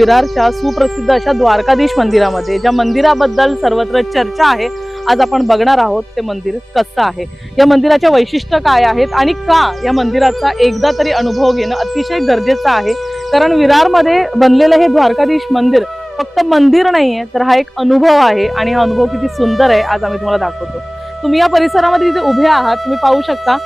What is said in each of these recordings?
विरारच्या सुप्रसिद्ध अशा द्वारकाधीश मंदिरामध्ये ज्या मंदिराबद्दल सर्वत्र चर्चा आहे आज आपण बघणार आहोत ते मंदिर कसं आहे. या मंदिराचे वैशिष्ट्य काय आहेत आणि का या मंदिराचा एकदा तरी अनुभव घेणं अतिशय गरजेचं आहे? कारण विरारमध्ये बनलेलं हे द्वारकाधीश मंदिर फक्त मंदिर नाहीये तर हा एक अनुभव आहे आणि हा अनुभव किती सुंदर आहे आज आम्ही तुम्हाला दाखवतो. तुम्ही या परिसरामध्ये जिथे उभे आहात तुम्ही पाहू शकता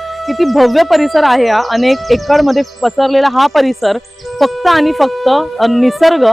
किती भव्य परिसर आहे हा. अनेक एकरमध्ये पसरलेला हा परिसर फक्त आणि फक्त निसर्ग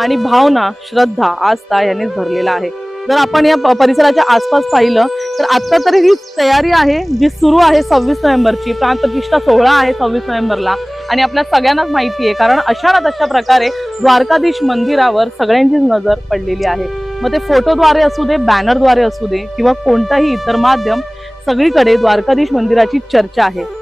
आणि भावना श्रद्धा आस्था यांनीच भरलेला आहे. जर आपण या परिसराच्या आसपास पाहिलं तर आत्ता तरी ही तयारी आहे जी सुरू आहे सव्वीस नोव्हेंबरची. प्रांतप्रतिष्ठा सोहळा आहे सव्वीस नोव्हेंबरला. आणि आपल्या सगळ्यांनाच माहिती आहे कारण अशा ना तशा प्रकारे द्वारकाधीश मंदिरावर सगळ्यांचीच नजर पडलेली आहे. मग ते फोटोद्वारे असू दे बॅनरद्वारे असू दे किंवा कोणताही इतर माध्यम सगळीकडे द्वारकाधीश मंदिराची चर्चा आहे.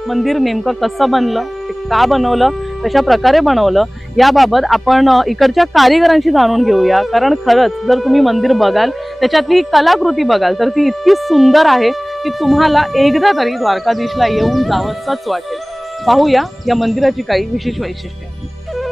मंदिर नेमकं कसं बनलं ते का बनवलं कशा प्रकारे बनवलं याबाबत आपण इकडच्या कारिगरांशी जाणून घेऊया. कारण खरंच जर तुम्ही मंदिर बघाल त्याच्यातली ही कलाकृती बघाल तर ती इतकी सुंदर आहे की तुम्हाला एकदा तरी द्वारकाधीशला येऊन जावंसच वाटेल. पाहूया या मंदिराची काही विशेष वैशिष्ट्ये.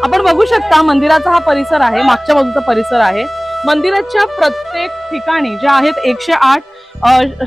आपण बघू शकता मंदिराचा हा परिसर आहे मागच्या बाजूचा परिसर आहे. मंदिराच्या प्रत्येक ठिकाणी ज्या आहेत एकशे आठ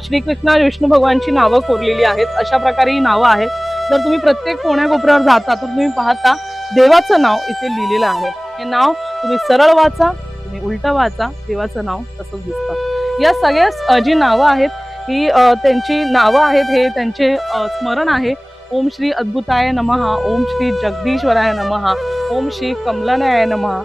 श्रीकृष्ण विष्णू भगवानची नावं कोरलेली आहेत. अशा प्रकारे ही नावं आहेत. जर तुम्ही प्रत्येक कोण्या कोपऱ्यावर जाता तर तुम्ही पाहता देवाचं नाव इथे लिहिलेलं आहे. हे नाव तुम्ही सरळ वाचा तुम्ही उलट वाचा देवाचं नाव तसंच दिसतं. या सगळ्या जी नावं आहेत ही त्यांची नावं आहेत हे त्यांचे स्मरण आहे. ओम श्री अद्भुताय नमहा ओम श्री जगदीश्वराय नमहा ओम श्री कमलनाय नमहा.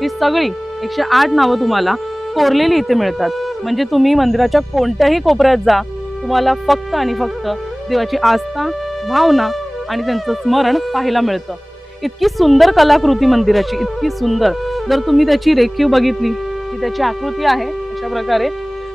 ही सगळी एकशे आठ नावं तुम्हाला कोरलेली इथे मिळतात. म्हणजे तुम्ही मंदिराच्या कोणत्याही कोपऱ्यात जा. तुम्हाला फक्त आणि फक्त देवाची आस्था भावना आणि त्यांचं स्मरण पाहायला मिळतं. इतकी सुंदर कलाकृती मंदिराची इतकी सुंदर. जर तुम्ही त्याची रेखीव बघितली की त्याची आकृती आहे अशा प्रकारे.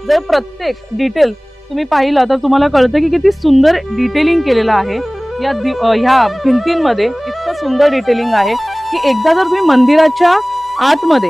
जर प्रत्येक डिटेल तुम्ही पाहिलं तर तुम्हाला कळतं की किती सुंदर डिटेलिंग केलेलं आहे. या दि- ह्या भिंतींमध्ये इतकं सुंदर डिटेलिंग आहे की एकदा जर तुम्ही मंदिराच्या आतमध्ये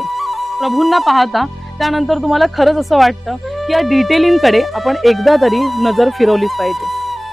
प्रभूंना पाहता त्यानंतर तुम्हाला खरंच असं वाटतं की या डिटेलिंगकडे आपण एकदा तरी नजर फिरवलीच पाहिजे.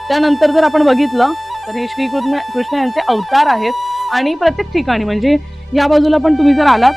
त्यानंतर जर आपण बघितलं तर हे श्रीकृष्ण कृष्ण यांचे अवतार आहेत आणि प्रत्येक ठिकाणी म्हणजे या बाजूला पण तुम्ही जर आलात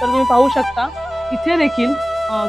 तर तुम्ही पाहू शकता इथे देखील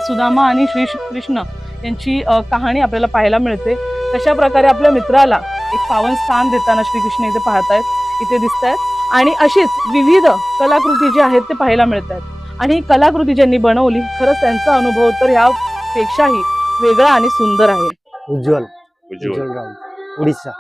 सुदामा आणि श्री कृष्ण यांची कहाणी आपल्याला पाहायला मिळते. कशा प्रकारे आपल्या मित्राला एक पावन स्थान देताना श्रीकृष्ण इथे पाहतायत इथे दिसत आहेत आणि अशीच विविध कलाकृती जी आहेत ते पाहायला मिळत आहेत आणि ही कलाकृती ज्यांनी बनवली खरंच त्यांचा अनुभव तर यापेक्षाही वेगळा आणि सुंदर आहे. उज्जवल. उज्जवल. राउत उड़ीसा.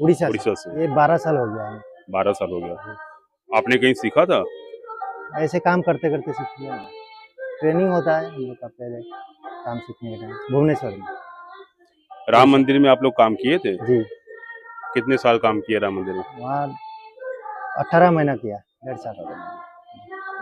उड़ीसा. उड़ीसा से. ये बारह साल हो गया है. बारह साल हो गया। आपने कहीं सीखा था? ऐसे काम करते करते सीख लिया ट्रेनिंग होता है हम लोग का पहले काम सीखने के टाइम। भुवनेश्वर में। राम मंदिर में आप लोग काम किए थे? जी। कितने साल काम किए राम मंदिर में? वहाँ अठारह महीना किया डेढ़ साल हो गया।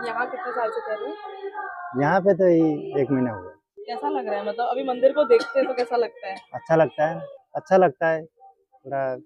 यहाँ कितने साल से कर रहे हैं? यहाँ पे तो यही एक महीना हुआ। कैसा लग रहा है? मतलब अभी मंदिर को देखते हैं तो कैसा लगता है? अच्छा लगता है। अच्छा लगता है। थोड़ा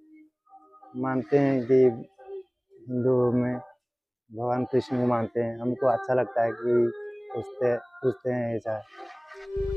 मानते हैं कि हिंदू में भगवान कृष्ण को मानते हैं। हमको अच्छा लगता है कि पूछते पूछते हैं ऐसा।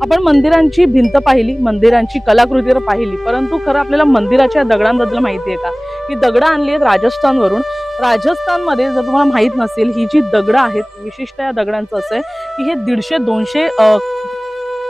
आपण मंदिरांची भिंत पाहिली मंदिरांची कलाकृती तर पाहिली परंतु खरं आपल्याला मंदिराच्या दगडांबद्दल माहिती आहे का? ही दगडं आणली आहेत राजस्थानवरून. राजस्थानमध्ये जर तुम्हाला माहीत नसेल ही जी दगडं आहेत विशिष्ट या दगडांचं असं आहे की हे दीडशे दोनशे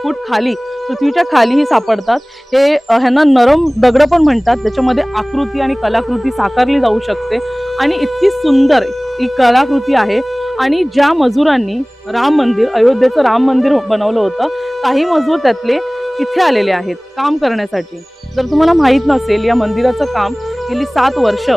फूट खाली पृथ्वीच्या खालीही सापडतात. हे ह्यांना नरम दगड पण म्हणतात त्याच्यामध्ये आकृती आणि कलाकृती साकारली जाऊ शकते. आणि इतकी सुंदर ही कलाकृती आहे आणि ज्या मजुरांनी राम मंदिर अयोध्येचं राम मंदिर बनवलं होतं काही मजूर त्यातले इथे आलेले आहेत काम करण्यासाठी. जर तुम्हाला माहीत नसेल या मंदिराचं काम गेली सात वर्ष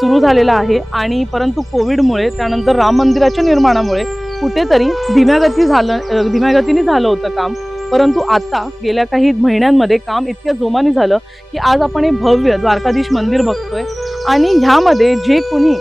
सुरू झालेलं आहे आणि परंतु कोविडमुळे त्यानंतर राम मंदिराच्या निर्माणामुळे कुठेतरी धीम्यागती झालं धीम्यागतीने झालं होतं काम. परंतु आता गेल्या काही महिन्यांमध्ये काम इतक्या जोमाने झालं की आज आपण हे भव्य द्वारकाधीश मंदिर बघतोय आणि ह्यामध्ये जे कोणी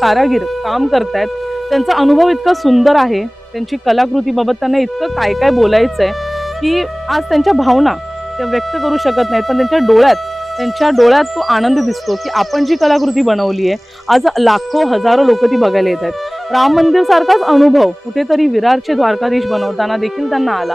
कारागीर काम करतायत त्यांचा अनुभव इतका सुंदर आहे त्यांची कलाकृतीबाबत त्यांना इतकं काय काय बोलायचं आहे की आज त्यांच्या भावना त्या व्यक्त करू शकत नाहीत पण त्यांच्या डोळ्यात त्यांच्या डोळ्यात तो आनंद दिसतो की आपण जी कलाकृती बनवली आहे आज लाखो हजारो लोक ती बघायला येत आहेत. राम मंदिर सारखाच अनुभव कुठेतरी विरारचे द्वारकाधीश बनवताना देखील त्यांना आला.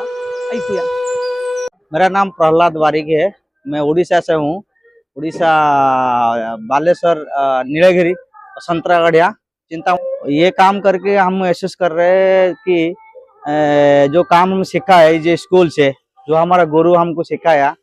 ऐकूया. मेरा नाम प्रहलाद वारिक है मैं उड़ीसा से हूँ उड़ीसा बालेश्वर निळगिरी नीलगिरी संतरागढ़िया चिंता ये काम करके हम महसूस कर रहे हैं कि जो काम हम सीखा है जो स्कूल से जो हमारा गुरु हमको सिखाया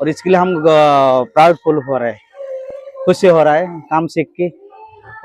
और इसके लिए हम प्राउड फुल हो रहे हैं। खुशी हो रहा है काम सीख के।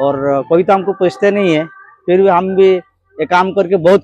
और कोई तो हमको पूछते नहीं है फिर भी हम भी ये काम करके बहुत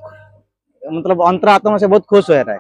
मतलब अंतरात्मा से बहुत खुश हो रहा है।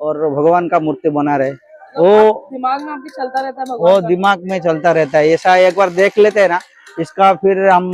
और भगवान का मूर्ति बना रहे वो दिमाग में आपके चलता रहता है वो दिमाग में चलता रहता है। ऐसा एक बार देख लेते हैं ना इसका फिर हम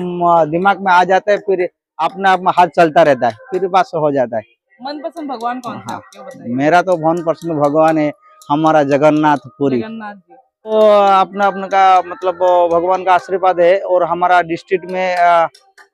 दिमाग में आ जाता है फिर अपने आप में हाथ चलता रहता है फिर पास हो जाता है। मनपसंद भगवान कौन सा है। हाँ। मेरा तो भवन पसंद भगवान है हमारा जगन्नाथ पुरी। जगन्नाथ जी। तो अपना अपने का मतलब भगवान का आशीर्वाद है और हमारा डिस्ट्रिक्ट में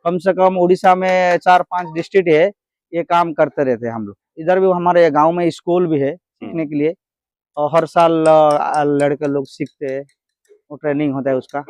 कम से कम उड़ीसा में चार पाँच डिस्ट्रिक्ट है ये काम करते रहते हैं हम लोग। इधर भी हमारे गाँव में स्कूल भी है सीखने के लिए। और हर साल लड़के लोग सीखते हैं वो ट्रेनिंग होता है उसका।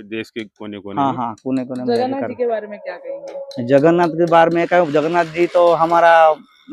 देश के कोने कोने हाँ में। हाँ कोने कोने में जगन्नाथ जी के बारे में क्या कहेंगे। जगन्नाथ के बारे में क्या जगन्नाथ जी तो हमारा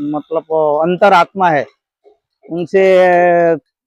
मतलब अंतर आत्मा है। उनसे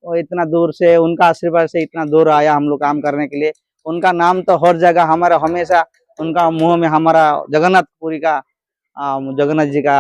इतना दूर से उनका आशीर्वाद से इतना दूर आया हम लोग काम करने के लिए। उनका नाम तो हर जगह हमारा हमेशा उनका मुंह में हमारा जगन्नाथपुरी का जगन्नाथ जी का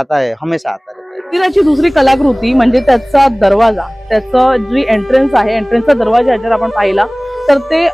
आता है हमेशा आता रहता है। मंदिराची दुसरी कलाकृती म्हणजे त्याचा दरवाजा. त्याचं जी एंट्रन्स आहे एंट्रन्सचा दरवाजा जर आपण पाहिला तर ते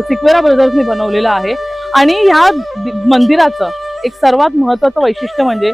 सिक्वेरा ब्रदर्सनी बनवलेलं आहे. आणि ह्या मंदिराचं एक सर्वात महत्वाचं वैशिष्ट्य म्हणजे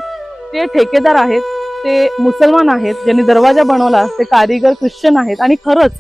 ते ठेकेदार आहेत ते मुसलमान आहेत ज्यांनी दरवाजा बनवला ते कारीगर ख्रिश्चन आहेत. आणि खरंच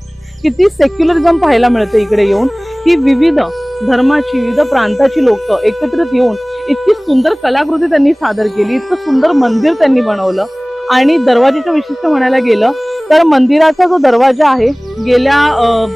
किती सेक्युलरिझम पाहायला मिळतं इकडे येऊन की विविध धर्माची विविध प्रांताची लोक एकत्रित येऊन इतकी सुंदर कलाकृती त्यांनी सादर केली इतकं सुंदर मंदिर त्यांनी बनवलं. आणि दरवाजेचं विशिष्ट म्हणायला गेलं तर मंदिराचा जो दरवाजा आहे गेल्या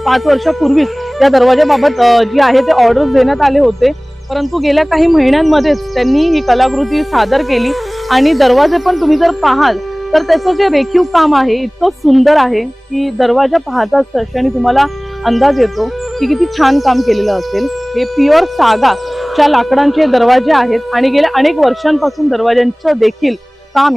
पाच वर्षापूर्वीच या दरवाजाबाबत जी आहे ते ऑर्डर्स देण्यात आले होते. परंतु गेल्या काही महिन्यांमध्येच त्यांनी ही कलाकृती सादर केली आणि दरवाजे पण तुम्ही जर पाहाल तर त्याचं जे रेखीव काम आहे इतकं सुंदर आहे की दरवाजा पाहताच क्षणी तुम्हाला अंदाज येतो की किती छान काम केलेलं असेल. हे प्युअर सागा च्या लाकडांचे दरवाजे आहेत आणि गेल्या अनेक वर्षांपासून दरवाज्यांचं देखील काम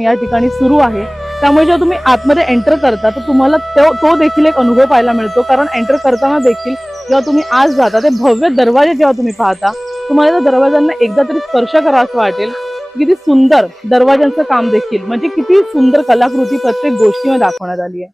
या ठिकाणी सुरू आहे. त्यामुळे जेव्हा तुम्ही आतमध्ये एंटर करता तर तुम्हाला तो तो देखील एक अनुभव पाहायला मिळतो. कारण एंटर करताना देखील जेव्हा तुम्ही आज जाता ते भव्य दरवाजे जेव्हा तुम्ही पाहता तुम्हाला त्या दरवाजांना एकदा तरी स्पर्श करा असं वाटेल. किती सुंदर दरवाजांचं काम देखील. म्हणजे किती सुंदर कलाकृती प्रत्येक गोष्टीमध्ये दाखवण्यात आली आहे.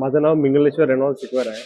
माझं नाव मिंगलेश्वर रेनॉल्ड सिकवर आहे.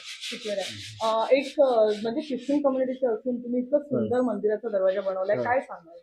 एक म्हणजे ख्रिश्चन कम्युनिटीचे असून तुम्ही इतकं सुंदर मंदिराचा दरवाजा बनवलाय. काय सांगाल?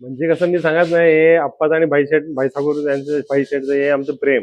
म्हणजे कसं मी सांगत नाही हे अप्पाच आणि भाईशेठ भाई ठाकूर यांचं भाईशेठचं हे आमचं प्रेम.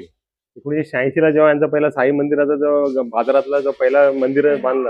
एकोणीसशे शहाऐंशीला जेव्हा यांचा पहिला साई मंदिराचा जो बाजारातला जो पहिला मंदिर बांधलं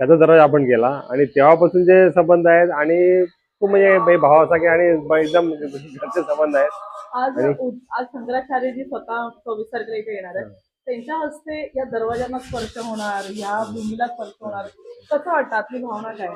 त्याचा दरवाजा आपण केला. आणि तेव्हापासून जे संबंध आहेत आणि खूप म्हणजे भावासारखे आणि एकदम घरचे संबंध आहेत. आज आज शंकराचार्यजी स्वतः सव्वीस तारखेला इथे येणार आहेत. त्यांच्या हस्ते या दरवाजांना स्पर्श होणार ह्या भूमीला स्पर्श होणार. कसं वाटतं? आपली भावना काय?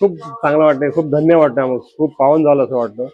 खूप चांगलं वाटतंय. खूप धन्य वाटतं खूप पावन झालं असं वाटतं.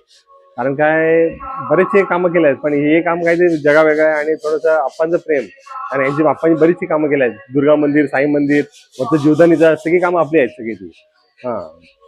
कारण काय बरेचसे कामं केले आहेत पण हे काम काहीतरी जगा वेगळं आहे आणि थोडंसं आप्पांचं प्रेम आणि यांची बाप्पांनी बरीचशी कामं केली आहेत. दुर्गा मंदिर साई मंदिर वरचं जीवदानीचं सगळी कामं आपली आहेत सगळी ती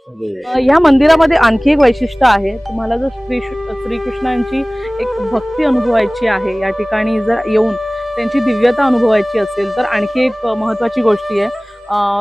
म्हणजे या मंदिरामध्ये आणखी एक वैशिष्ट्य आहे तुम्हाला जर श्री श्रीकृष्णांची एक भक्ती अनुभवायची आहे या ठिकाणी जर येऊन त्यांची दिव्यता अनुभवायची असेल तर आणखी एक महत्त्वाची महत्वाची गोष्टी आहे.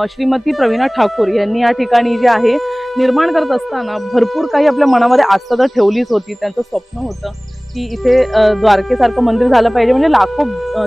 श्रीमती प्रवीणा ठाकूर यांनी या ठिकाणी जे आहे निर्माण करत असताना भरपूर काही आपल्या मनामध्ये आस्था तर ठेवलीच होती. त्यांचं स्वप्न होतं की इथे द्वारकेसारखं मंदिर झालं पाहिजे. म्हणजे लाखो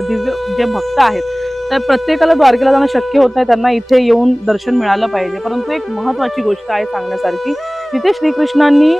दिव्य जे भक्त आहेत तर प्रत्येकाला द्वारकेला जाणं शक्य होत नाही. त्यांना इथे येऊन दर्शन मिळालं पाहिजे. परंतु एक महत्वाची गोष्ट आहे सांगण्यासारखी तिथे श्रीकृष्णांनी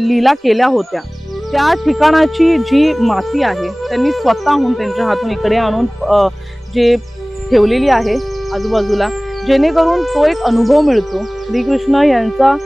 लीला केल्या होत्या त्या ठिकाणाची जी माती आहे त्यांनी स्वतःहून त्यांच्या हातून इकडे आणून जे ठेवलेली आहे आजूबाजूला जेणेकरून तो एक अनुभव मिळतो. श्रीकृष्ण यांचा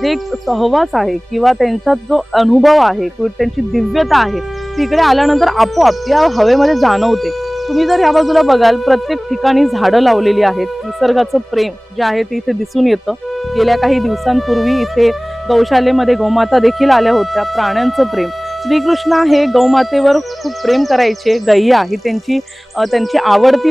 जे एक सहवास आहे किंवा त्यांचा जो अनुभव आहे किंवा त्यांची दिव्यता आहे तिकडे आल्यानंतर आपोआप या हवेमध्ये जाणवते. तुम्ही जर या बाजूला बघाल प्रत्येक ठिकाणी झाडं लावलेली आहेत. निसर्गाचं प्रेम जे आहे ते इथे दिसून येतं. गेल्या काही दिवसांपूर्वी इथे गौशालेमध्ये गौमाता देखील आल्या होत्या प्राण्यांचं प्रेम. श्रीकृष्ण हे गौमातेवर खूप प्रेम करायचे गैया ही त्यांची त्यांची आवडती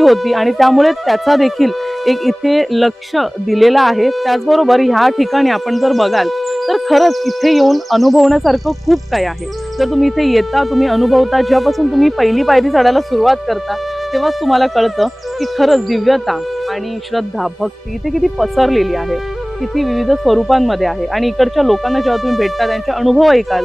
होती आणि त्यामुळे त्याचा देखील एक इथे लक्ष दिलेलं आहे. त्याचबरोबर ह्या ठिकाणी आपण जर बघाल तर खरंच इथे येऊन अनुभवण्यासारखं खूप काही आहे. जर तुम्ही इथे येता तुम्ही अनुभवता जेव्हापासून तुम्ही पहिली पायरी चढायला सुरुवात करता तेव्हाच तुम्हाला कळतं की खरंच दिव्यता आणि श्रद्धा भक्ती इथे किती पसरलेली आहे. किती विविध स्वरूपांमध्ये आहे. आणि इकडच्या लोकांना जेव्हा तुम्ही भेटता त्यांचे अनुभव ऐकाल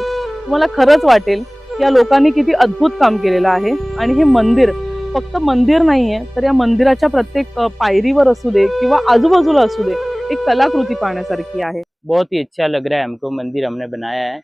तुम्हाला खरंच वाटेल की या लोकांनी किती अद्भुत काम केलेलं आहे. आणि हे मंदिर फक्त मंदिर नाहीये तर या मंदिराच्या प्रत्येक अ, पायरीवर असू दे किंवा आजूबाजूला असू दे एक कलाकृती पाहण्यासारखी आहे. बहुत ही अच्छा लग रहा है हमको मंदिर हमने बनाया है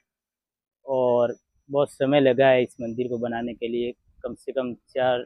और बहुत समय लगा है इस मंदिर को बनाने के लिए। कम से कम चार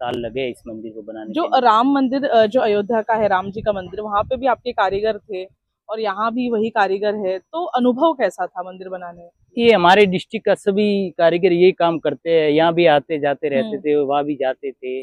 साल लगे इस मंदिर को बनाने जो राम मंदिर जो अयोध्या का है राम जी का मंदिर वहाँ पे भी आपके कारीगर थे और यहाँ भी वही कारीगर है तो अनुभव कैसा था मंदिर बनाने ये हमारे डिस्ट्रिक्ट का सभी कारीगर यही काम करते हैं यहाँ भी आते जाते रहते हम्म। थे वहाँ भी जाते थे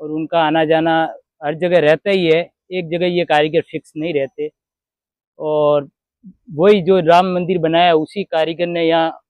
और उनका आना जाना हर जगह रहता ही है एक जगह ये कारीगर फिक्स नहीं रहते। और वही जो राम मंदिर बनाया उसी कारीगर ने यहाँ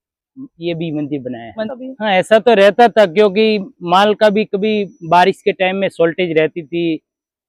ये भी मंदिर बनाया। है मतलब हाँ ऐसा तो रहता था क्योंकि माल का भी कभी बारिश के टाइम में शॉर्टेज रहती थी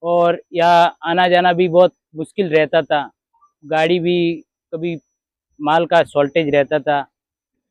और या आना जाना भी बहुत मुश्किल रहता था। गाड़ी भी कभी माल का शॉर्टेज रहता था।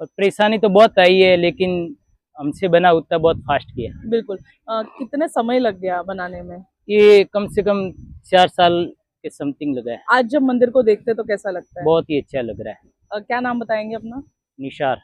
और परेशानी तो बहुत आई है लेकिन हमसे बना उतना बहुत फास्ट किया। बिल्कुल। अ, कितने समय लग गया बनाने में? ये कम से कम चार साल के समथिंग लगा है। आज जब मंदिर को देखते तो कैसा लगता है? बहुत ही अच्छा लग रहा है। अ, क्या नाम बताएंगे अपना? निशार।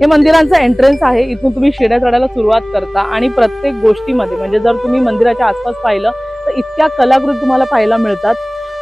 हे मंदिरांचं एंट्रन्स आहे इथून तुम्ही शिड्या चढायला सुरुवात करता आणि प्रत्येक गोष्टीमध्ये म्हणजे जर तुम्ही मंदिराच्या आसपास पाहिलं तर इतक्या कलाकृती तुम्हाला पाहायला मिळतात.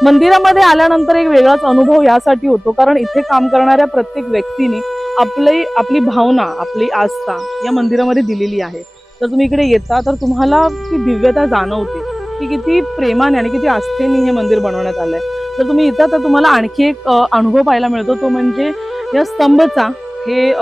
मंदिरामध्ये आल्यानंतर एक वेगळाच अनुभव यासाठी होतो कारण इथे काम करणाऱ्या प्रत्येक व्यक्तीने आपली आपली भावना आपली आस्था या मंदिरामध्ये दिलेली आहे. जर तुम्ही इकडे येता तर तुम्हाला ती दिव्यता जाणवते की किती प्रेमाने आणि किती आस्थेने हे मंदिर बनवण्यात आलंय. तर तुम्ही येता तर तुम्हाला आणखी एक अनुभव पाहायला मिळतो. तो म्हणजे या स्तंभचा हे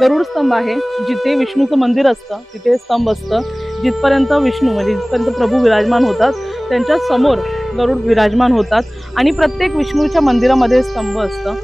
गरुड स्तंभ आहे जिथे विष्णूचं मंदिर असतं तिथे स्तंभ असतं. जिथपर्यंत विष्णू म्हणजे जिथपर्यंत प्रभू विराजमान होतात त्यांच्यासमोर गरुड विराजमान होतात. आणि प्रत्येक विष्णूच्या मंदिरामध्ये स्तंभ असतं.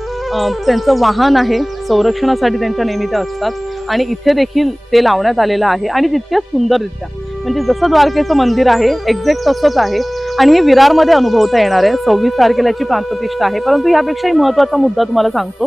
त्यांचं वाहन आहे. संरक्षणासाठी त्यांच्या नेहमी असतात. आणि इथे देखील ते लावण्यात आलेलं आहे. आणि तितक्याच सुंदररित्या. म्हणजे जसं द्वारकेचं मंदिर आहे एक्झॅक्ट तसंच आहे. आणि हे विरारमध्ये अनुभवता येणार आहे. सव्वीस तारखेला याची प्रांतप्रतिष्ठा आहे. परंतु यापेक्षाही महत्त्वाचा मुद्दा तुम्हाला सांगतो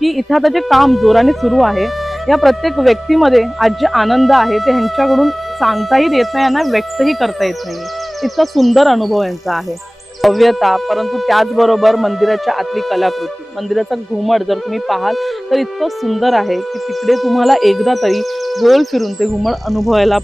की इथे आता जे काम जोराने सुरू आहे या प्रत्येक व्यक्तीमध्ये आज जे आनंद आहे ते ह्यांच्याकडून सांगताही येत नाही यांना व्यक्तही करता येत नाही. इतका सुंदर अनुभव यांचा आहे. भव्यता परंतु त्याचबरोबर मंदिराच्या आतली कलाकृती मंदिराचा घुमट जर तुम्ही पाहाल तर इतकं सुंदर आहे की तिकडे तुम्हाला एकदा तरी गोल फिरून ते घुमट अनुभवायला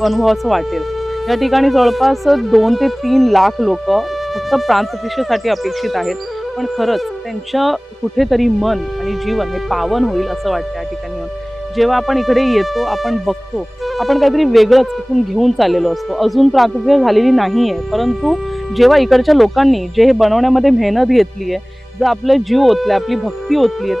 अनुभवाचं वाटेल. या ठिकाणी जवळपास दोन ते तीन लाख लोक फक्त प्रांतप्रतिष्ठेसाठी अपेक्षित आहेत. पण खरंच त्यांच्या कुठेतरी मन आणि जीवन हे पावन होईल असं वाटतं या ठिकाणी येऊन. जेव्हा आपण इकडे येतो आपण बघतो आपण काहीतरी वेगळंच इथून घेऊन चाललेलो असतो. अजून प्राकृतिक झालेली नाही आहे परंतु जेव्हा इकडच्या लोकांनी जे हे बनवण्यामध्ये मेहनत घेतली आहे जर आपलं जीव ओतले आपली भक्ती ओतली आहे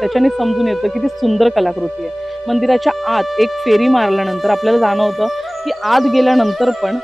त्याच्याने समजून येतं की ती सुंदर कलाकृती आहे. मंदिराच्या आत एक फेरी मारल्यानंतर आपल्याला जाणवतं की आत गेल्यानंतर पण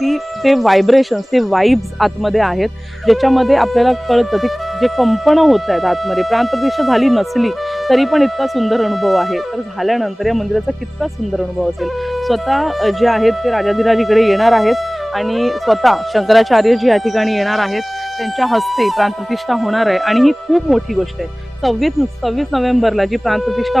ती ते व्हायब्रेशन्स ते वाईब्स आतमध्ये आहेत ज्याच्यामध्ये आपल्याला कळतं ते जे कंपनं होत आहेत आतमध्ये. प्रांतप्रतिष्ठा झाली नसली तरी पण इतका सुंदर अनुभव आहे. तर झाल्यानंतर या मंदिराचा कितका सुंदर अनुभव असेल? स्वतः जे आहेत ते राजाधिराज इकडे येणार आहेत आणि स्वतः शंकराचार्य जी या ठिकाणी येणार आहेत. त्यांच्या हस्ते प्राणप्रतिष्ठा होणार आहे. आणि ही खूप मोठी गोष्ट आहे. सव्वीस सव्वीस नोव्हेंबरला जी प्राणप्रतिष्ठा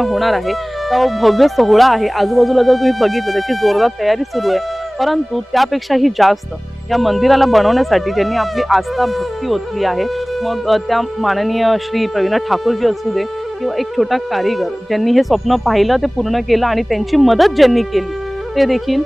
होणार आहे तो भव्य सोहळा आहे. आजूबाजूला जर तुम्ही बघितलं त्याची जोरदार तयारी सुरू आहे. परंतु त्यापेक्षाही जास्त या मंदिराला बनवण्यासाठी ज्यांनी आपली आस्था भक्ती ओतली आहे मग त्या माननीय श्री प्रवीणा ठाकूरजी असू दे किंवा एक छोटा कारीगर ज्यांनी हे स्वप्न पाहिलं ते पूर्ण केलं आणि त्यांची मदत ज्यांनी केली ते देखील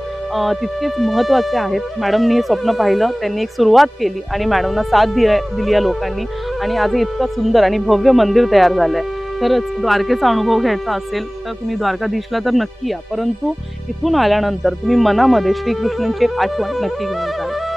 तितकेच महत्त्वाचे आहेत. मॅडमनी हे स्वप्न पाहिलं त्यांनी एक सुरुवात केली आणि मॅडमना साथ दिली दिली या लोकांनी आणि आज इतकं सुंदर आणि भव्य मंदिर तयार झालं आहे खरंच द्वारकेचा अनुभव घ्यायचा असेल तर तुम्ही द्वारकाधीशला तर नक्की या. परंतु इथून आल्यानंतर तुम्ही मनामध्ये श्रीकृष्णांची एक आठवण नक्की घेऊन जा